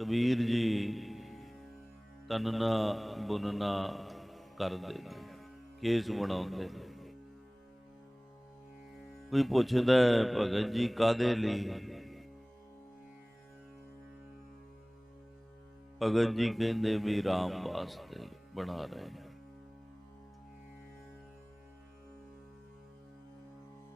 ਕਬੀਰ ਜੀ ਤਨਨਾ ਬੁਨਨਾ ਕਰਦੇ ਨੇ ਕੇਸ ਬਣਾਉਂਦੇ। ਨੇ ਕੋਈ ਪੁੱਛਦਾ ਹੈ, ਭਗਤ ਜੀ ਕਾਦੇ ਲਈ? ਭਗਤ ਜੀ ਕਹਿੰਦੇ ਵੀ RAM ਵਾਸਤੇ ਬਣਾ ਰਹੇ ਨੇ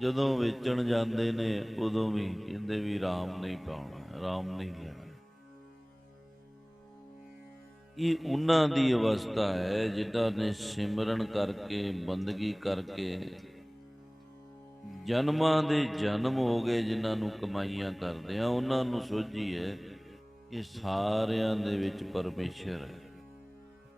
ਜਦੋਂ ਵੇਚਣ ਜਾਂਦੇ ਨੇ ਉਦੋਂ ਵੀ ਕਹਿੰਦੇ ਵੀ RAM ਨਹੀਂ ਪਾਉਣਾ RAM ਨਹੀਂ ਲੈਣਾ। ਇਹ ਉਹਨਾਂ ਦੀ ਅਵਸਥਾ ਹੈ ਜਿਨ੍ਹਾਂ ਨੇ ਸਿਮਰਨ ਕਰਕੇ, ਬੰਦਗੀ ਕਰਕੇ ਜਨਮਾਂ ਦੇ ਜਨਮ ਹੋ ਗਏ, ਜਿਨ੍ਹਾਂ ਨੂੰ ਕਮਾਈਆਂ ਕਰਦੇ ਆ। ਉਹਨਾਂ ਨੂੰ ਸੋਝੀ ਹੈ ਇਹ ਸਾਰਿਆਂ ਦੇ ਵਿੱਚ ਪਰਮੇਸ਼ਰ ਹੈ।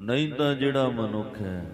ਨਹੀਂ ਤਾਂ ਜਿਹੜਾ ਮਨੁੱਖ ਹੈ,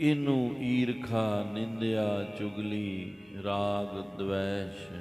ਇਹਨੂੰ ਈਰਖਾ, ਨਿੰਦਿਆ, ਚੁਗਲੀ, ਰਾਗ, ਦਵੇਸ਼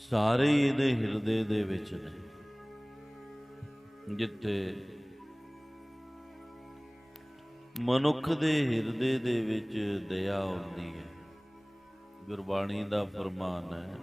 ਸਾਰੇ ਇਹਦੇ ਹਿਰਦੇ ਦੇ ਵਿੱਚ ਨੇ। ਜਿੱਥੇ ਮਨੁੱਖ ਦੇ ਹਿਰਦੇ ਦੇ ਵਿੱਚ ਦਇਆ ਹੁੰਦੀ ਹੈ। ਗੁਰਬਾਣੀ ਦਾ ਫਰਮਾਨ ਹੈ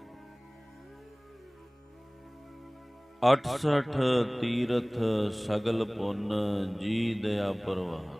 68 ਤੀਰਥ ਸਗਲ ਪੁੰਨ ਜੀ ਦਇਆ ਪਰਵਾਨ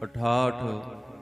68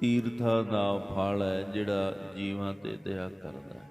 ਤੀਰਥਾਂ ਦਾ ਫਲ ਹੈ ਜਿਹੜਾ ਜੀਵਾਂ ਤੇ ਦਇਆ ਕਰਦਾ ਹੈ।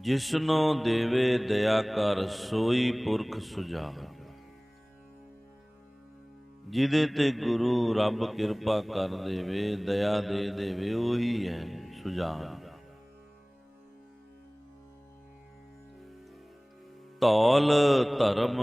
ਜਿਸਨੋ ਦੇਵੇ ਦਇਆ ਕਰ, ਸੋਈ ਪੁਰਖ ਸੁਜਾ ਜਿਹਦੇ ਤੇ ਗੁਰੂ ਰੱਬ ਕਿਰਪਾ ਕਰ ਦੇਵੇ, ਦਇਆ ਦੇ ਦੇਵੇ, ਉਹੀ ਹੈ ਸੁਜਾਨ। ਤੌਲ ਧਰਮ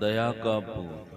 ਦਇਆ ਕਾ ਪੂਤ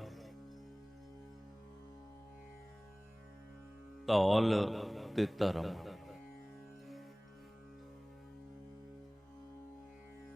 ਤੌਲ ਤੇ ਧਰਮ।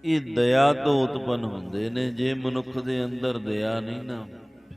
ਇਹ ਦਇਆ ਤੋਂ ਉਤਪਨ ਹੁੰਦੇ ਨੇ, ਜੇ ਮਨੁੱਖ ਦੇ ਅੰਦਰ ਦਇਆ ਨਹੀਂ ਨਾ,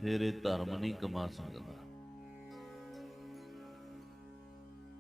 ਫਿਰ ਇਹ ਧਰਮ ਨਹੀਂ ਕਮਾ ਸਕਦਾ।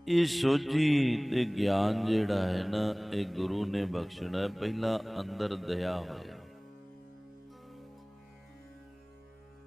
ਇਹ ਸੋਝੀ ਤੇ ਗਿਆਨ ਜਿਹੜਾ ਹੈ ਨਾ, ਇਹ ਗੁਰੂ ਨੇ ਬਖਸ਼ਣਾ ਪਹਿਲਾਂ ਅੰਦਰ ਦਇਆ ਹੋਇਆ।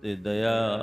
ਤੇ ਦਇਆ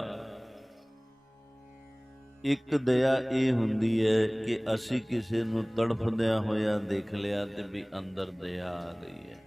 ਇੱਕ ਦਇਆ ਇਹ ਹੁੰਦੀ ਹੈ ਕਿ ਅਸੀਂ ਕਿਸੇ ਨੂੰ ਤੜਫਦਿਆਂ ਹੋਇਆ ਦੇਖ ਲਿਆ ਤੇ ਵੀ ਅੰਦਰ ਦਇਆ ਆ ਗਈ ਹੈ।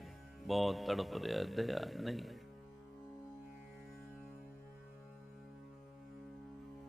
ਬਹੁਤ ਤੜਫ ਰਿਹਾ, ਦਇਆ ਨਹੀਂ।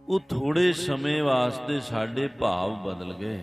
ਉਹ ਥੋੜੇ ਸਮੇਂ ਵਾਸਤੇ ਸਾਡੇ ਭਾਵ ਬਦਲ ਗਏ।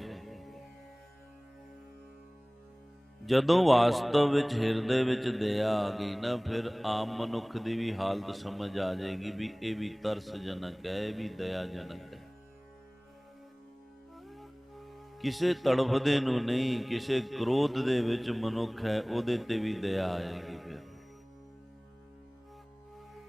ਜਦੋਂ ਵਾਸਤਵ ਵਿੱਚ ਹਿਰਦੇ ਵਿੱਚ ਦਇਆ ਆ ਗਈ ਨਾ, ਫਿਰ ਆਮ ਮਨੁੱਖ ਦੀ ਵੀ ਹਾਲਤ ਸਮਝ ਆ ਜਾਏਗੀ ਵੀ ਇਹ ਵੀ ਤਰਸਜਨਕ ਹੈ, ਇਹ ਵੀ ਦਇਆਜਨਕ ਹੈ। ਕਿਸੇ ਤੜਫਦੇ ਨੂੰ ਨਹੀਂ, ਕਿਸੇ ਕ੍ਰੋਧ ਦੇ ਵਿੱਚ ਮਨੁੱਖ ਹੈ, ਉਹਦੇ ਤੇ ਵੀ ਦਇਆ ਆਏਗੀ ਫਿਰ।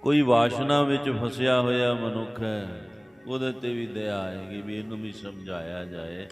ਕੋਈ ਵਾਸ਼ਨਾ ਵਿੱਚ ਫਸਿਆ ਹੋਇਆ ਮਨੁੱਖ ਹੈ, ਉਹਦੇ ਤੇ ਵੀ ਦਇਆ ਆਏਗੀ ਵੀ ਇਹਨੂੰ ਵੀ ਸਮਝਾਇਆ ਜਾਏ,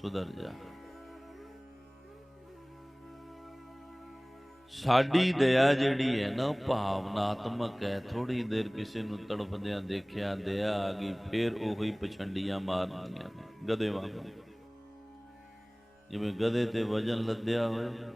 ਸੁਧਰ ਜਾ। ਸਾਡੀ ਦਇਆ ਜਿਹੜੀ ਹੈ ਨਾ ਭਾਵਨਾਤਮਕ ਹੈ। ਥੋੜੀ ਦੇਰ ਕਿਸੇ ਨੂੰ ਤੜਫਦਿਆਂ ਦੇਖਿਆ, ਦਇਆ ਆ ਗਈ, ਫਿਰ ਉਹੀ ਪਛੰਡੀਆਂ ਮਾਰਦੀਆਂ ਨੇ, ਗਧੇ ਵਾਂਗੂ। ਜਿਵੇਂ ਗਧੇ ਤੇ ਵਜਨ ਲੱਦਿਆ ਹੋਇਆ,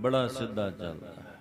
ਬੜਾ ਸਿੱਧਾ ਚੱਲਦਾ ਹੈ।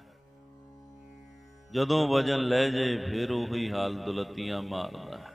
ਜਦੋਂ ਵਜਨ ਲੈ ਜੇ ਫਿਰ ਉਹੀ ਹਾਲ ਦੁਲਤੀਆਂ ਮਾਰਦਾ ਹੈ।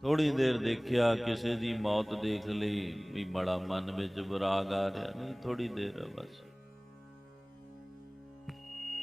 ਥੋੜੀ ਦੇਰ ਦੇਖਿਆ, ਕਿਸੇ ਦੀ ਮੌਤ ਦੇਖ ਲਈ, ਵੀ ਬੜਾ ਮਨ ਵਿੱਚ ਵਿਰਾਗ ਆ ਰਿਹਾ, ਨਹੀਂ ਥੋੜੀ ਦੇਰ ਬਸ।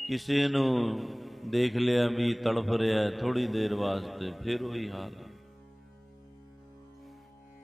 ਕਿਸੇ ਨੂੰ ਦੇਖ ਲਿਆ ਵੀ ਤੜਫ ਰਿਹਾ ਥੋੜੀ ਦੇਰ ਵਾਸਤੇ ਫਿਰ ਉਹੀ ਹਾਲ।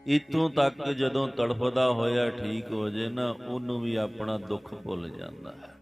ਇਤੋਂ ਤੱਕ ਜਦੋਂ ਤੜਫਦਾ ਹੋਇਆ ਠੀਕ ਹੋ ਜੇ ਨਾ, ਉਹਨੂੰ ਵੀ ਆਪਣਾ ਦੁੱਖ ਭੁੱਲ ਜਾਂਦਾ ਹੈ।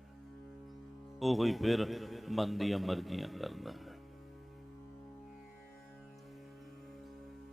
ਉਹ ਹੀ ਫਿਰ ਮਨ ਦੀਆਂ ਮਰਜ਼ੀਆਂ ਕਰਦਾ ਹੈ।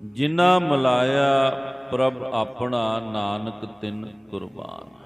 ਜਿਨ੍ਹਾਂ ਮਲਾਇਆ ਪ੍ਰਭ ਆਪਣਾ ਨਾਨਕ ਤਿੰਨ ਕੁਰਬਾਨ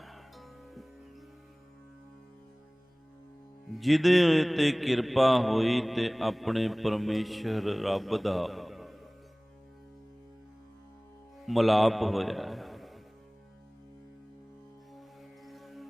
ਜਿਹਦੇ ਤੇ ਕਿਰਪਾ ਹੋਈ ਤੇ ਆਪਣੇ ਪਰਮੇਸ਼ਰ ਰੱਬ ਦਾ ਮਲਾਪ ਹੋਇਆ।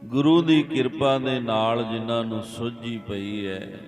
ਗੁਰੂ ਦੀ ਕਿਰਪਾ ਦੇ ਨਾਲ ਜਿਨ੍ਹਾਂ ਨੂੰ ਸੁੱਝੀ ਪਈ ਹੈ,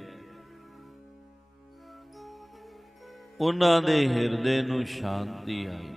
ਉਹਨਾਂ ਦੇ ਹਿਰਦੇ ਨੂੰ ਸ਼ਾਂਤੀ ਆਈ।